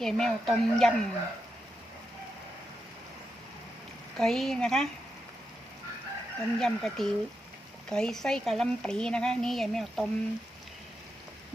ยายแมวต้มยำไก่นะคะ ต้มยำกะทิไก่ไส้กะล่ำปลีนะคะ นี่ยายแมวต้ม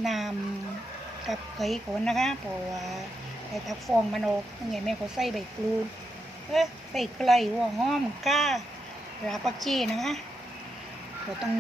น้ำกับไก่ก่อนนะคะเพราะว่าไอ้ทักฟองมันออกยายแมวก็ใส่ใบกรูดเอ้ยใส่ไกลหัวหอมก้าราปักชีนะคะก็ต้อง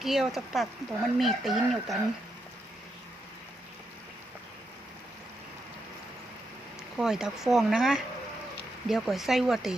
เกี่ยวสักปักเพราะมันมีตีนอยู่กัน ค่อยตักฟองนะคะ เดี๋ยวก่อยใส่หัวตี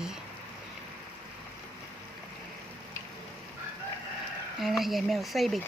นี่นะยายแมวใส่เบ็ด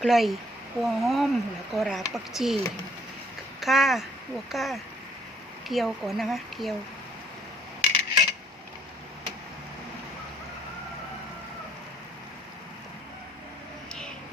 ไกลหัวหอมแล้วก็ราปักจีข้าหัวก้าเกี่ยวก่อนนะคะเกี่ยว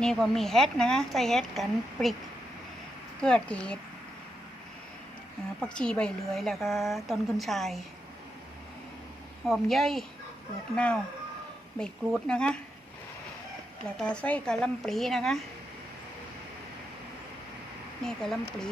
นี่ก็มีเฮ็ดนะคะใส่เฮ็ดกันปริกเกลือเทศอ่า ผักชีใบเหลือยแล้วก็ต้นกุนชาย หอมเย้ยลูกนาวใบกรูดนะคะ แล้วก็ใส่กะลำปลีนะคะ นี่กะลำปลี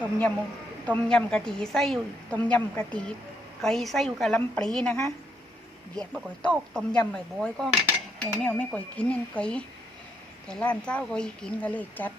ต้มยำต้มยำกะทิใส่อยู่ต้มยำกะทิ ไก่ใส่อยู่กะหล่ำปลีนะคะเรียกมาก่อยโต๊ะต้มยำบ่อยๆก็แม่แมวไม่ก่อยกินนั่นไก่แต่ร้านเจ้าก็อีกินก็เลยจัด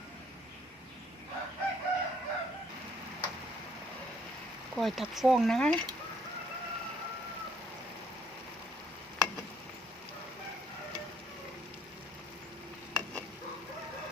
ก่อยตักฟองนะคะ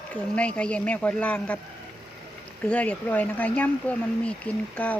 เครื่องในก็ยายแม่ก็ล้างกับเกลือเรียบร้อยนะคะย่ำเพื่อมันมีกินเก้า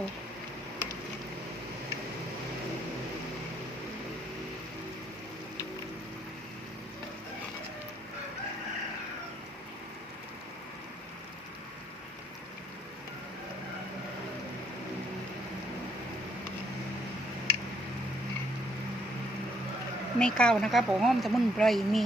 ไม่เก้าวนะคะผมหอมสมุนไพรมี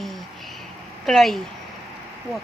ไกลหัว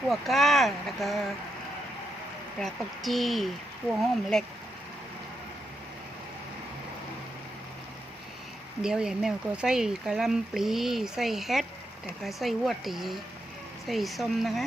หัวก้าแล้วก็ปลาปักจีหัวหอมเล็ก เดี๋ยวยายแมวก็ใส่กระลำปลีใส่แฮทแต่ก็ใส่หัวตีใส่ส้มนะคะ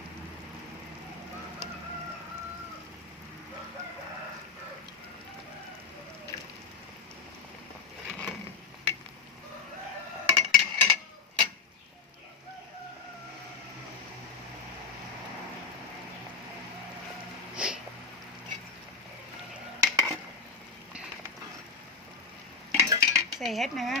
ใส่เฮ็ดนะคะ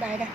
ได้ด้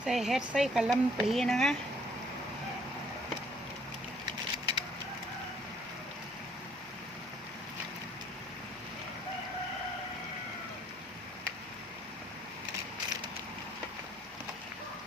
ใส่เฮ็ดใส่กะลำปลีนะคะ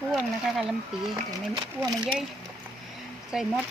อ้วงนะคะ กะหลำปีแต่ไม่อ้วงไม่ใหญ่ใส่มด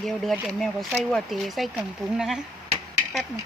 เดี๋ยวเดือดเดี๋ยวแมวก็ใส่หัวตีใส่กังปรุงนะคะแป๊บหนึง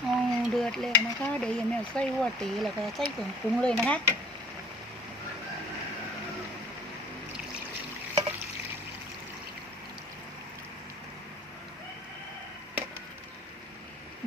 เอาเดือดแล้วนะคะ เดี๋ยวแมวใส่หัวตีแล้วก็ใส่กังปรุงเลยนะคะ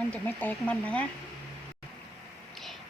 มันจะไม่แตกมันนะคะ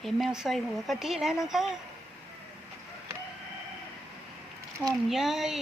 เห็นแมวใส่หัวกะทิแล้วนะคะหอมเย้ย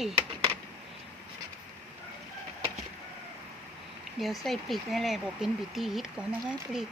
เดี๋ยวใส่ปลีกนี่แหละบอกเป็นบิตี้ฮิตก่อนนะคะปลีก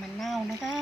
มันเน่านะคะ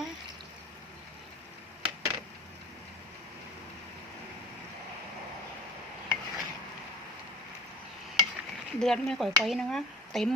เดือดไม่ก่อยไปนะคะ เต็ม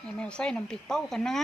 ให้แมวใส่น้ำพริกเป้ากันนะ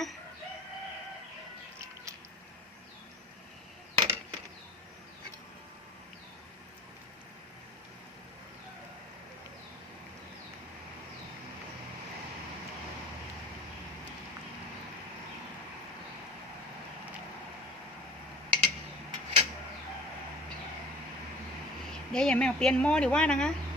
เดี๋ยวย่าแมวเปลี่ยนหม้อดีว่านะคะ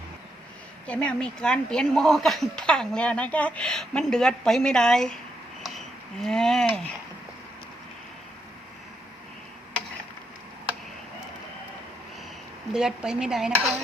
ยายแมวมีการเปลี่ยนหม้อกลางทางแล้วนะคะ มันเดือดไปไม่ได้เอ้ยเดือดไปไม่ได้นะคะ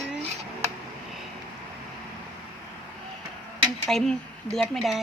มันเต็มเดือดไม่ได้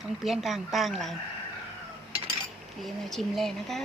ต้องเปลี่ยนกลางต่างๆแล้วเดี๋ยวมาชิมเลยนะคะ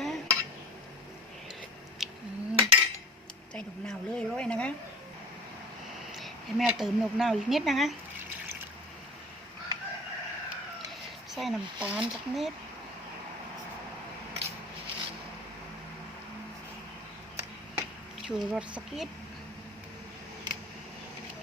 ใจดอกนาวเลยร้อยนะคะ ให้แม่เติมดอกนาอีกนิดนะคะใส่น้ำตาลสักนิดชูรสสักนิด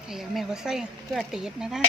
เดี๋ยวแม่ก็ใส่เกลือตีดนะคะ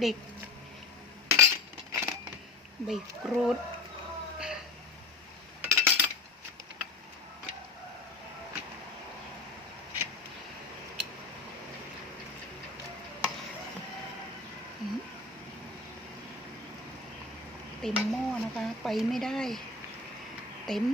เด็กใบกรูด มหม้อนะคะ ไปไม่ได้ เต็ม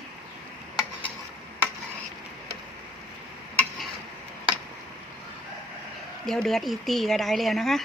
เดี๋ยวเดือดอีตีก็ได้แล้วนะคะ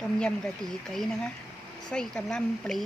ต้มยำกะตีไก่นะคะ ใส่กะหล่ำปลี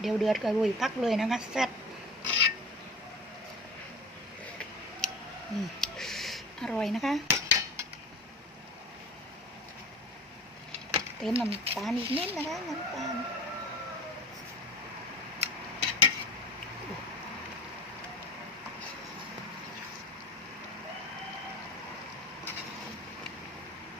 เดี๋ยวเดือดก็รุยพักเลยนะคะแซ่บอืมอร่อยนะคะ เติมน้ำตาลอีกนิดนะคะน้ำตาล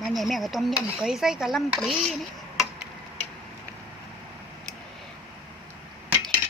บ้านใหญ่แม่ก็ต้มยำไก่ใส่กะล่ำปลีนี่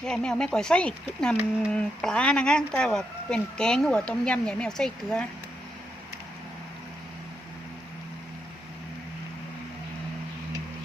ยายแมวแม่ก่อยใส่น้ำปลานะคะ แต่ว่าเป็นแกงหรือว่าต้มยำใหญ่แมวใส่เกลือ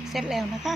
เสร็จแล้วนะคะ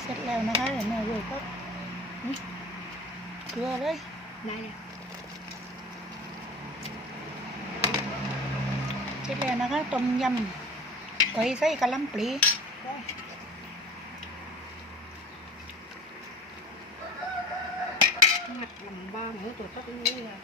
เสร็จแล้วนะคะเดี๋ยวแม่เลยก็เกลือเลยได้เลย เส ร็จแล้วนะคะต้มยำไก่ใส่กะหล่ำปลีหัดลำบ้างเฮ้ยตัวตักนี้เลย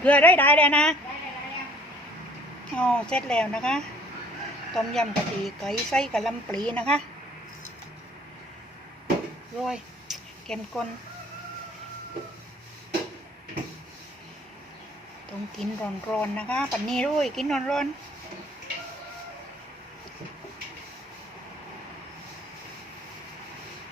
เกลือได้ได้เลยนะได้ได้ได้อ๋อเสร็จแล้วนะคะ ต้มยำกะทิไก่ใส่กะหล่ำปลีนะคะโรยเค็มข้น ต้องกินร้อนๆนะคะปันนี้ด้วยกินร้อนๆ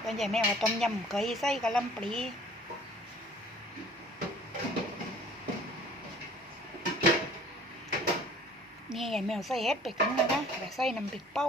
เป็นใหญ่แม่ว่าต้มยำไก่ใส่กะล่ำปลีนี่ใหญ่แมวใส่เห็ดไปกันนะคะแต่ใส่น้ำพริกเป้า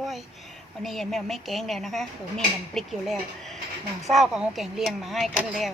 ร้อย วันนี้ยายแมวไม่แกงแล้วนะคะผมมีน้ำพริกอยู่แล้วน้องเศร้าก็เอาแกงเลียงมาให้กันแล้ว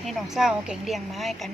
ให้น้องเศร้าเอาแกงเลียงมาให้กัน